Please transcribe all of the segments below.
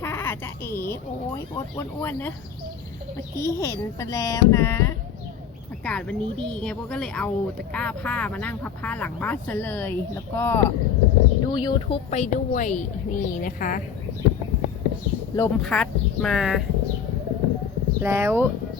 ค่ะเจ๊โอ้ยอดอ้วนๆนะเมื่อกี้เห็นไปแล้วนะอากาศวันนี้ดีไงพวกก็เลยเอาตะกร้าผ้ามานั่งพับผ้าหลังบ้านซะเลย แล้วก็ดู YouTube ไปด้วยนี่นะคะ ลมพัดมา แล้ว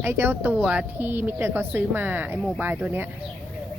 ไอ้เจ้าตัวที่มิสเตอร์เขาซื้อมา ไอ้โมบายตัวเนี้ย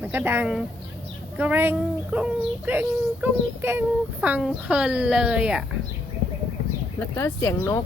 มันก็ดังกระเรงกรุงเกรงกรุงเกรงฟังเพลินเลยอะ่ะ แล้วก็เสียงนก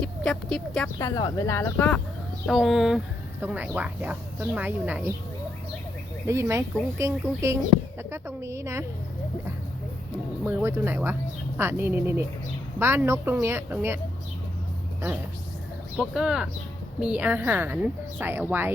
จิบจับจิบจับตลอดเวลาแล้วก็ตรงตรงไหนวะเดี๋ยวต้นไม้อยู่ไหน ได้ยินไหมกุ้งเก้งกุ้งเก้งแล้วก็ตรงนี้นะมือไว้ตรงไหนวะอะนี่นี่นี่นี่บ้านนกตรงเนี้ยตรงเนี้ยเออพวกก็มีอาหารใส่เอาไว้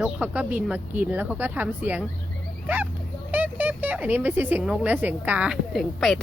นกเขาก็บินมากินแล้วเขาก็ทำเสียงแก๊บแก๊บแก๊บแก๊บอันนี้ไม่ใช่เสียงนกแล้วเสียงกาเสียงเป็ด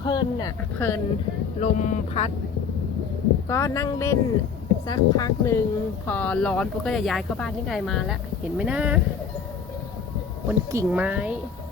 เพลินอะเพลินลมพัด ก็นั่งเล่นสักพักหนึ่งพอร้อนปุ๊บก็จะย้ายเข้าบ้านที่ไงมาแล้ว เห็นไหมนะบนกิ่งไม้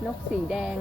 นกสีแดง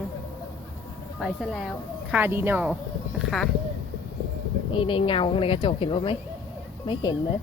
ไปซะแล้วคาร์ดินอลนะคะนี่ในเงาในกระจกเห็นว่าไหมไม่เห็นเลย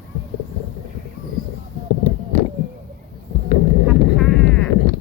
พับผ้า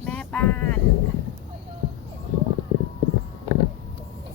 แม่บ้าน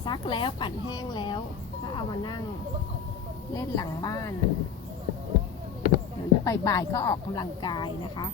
ซั กแล้วปั่นแห้งแล้ว ก็เอามานั่งเล่นหลังบ้าน เดี๋ยวไปบ่ายก็ออกกำลังกายนะคะ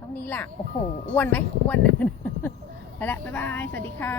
ตรงนี้ล่ะ โอ้โห อ้วนไหมอ้วน ไปละ บ๊ายบาย สวัสดีค่ะ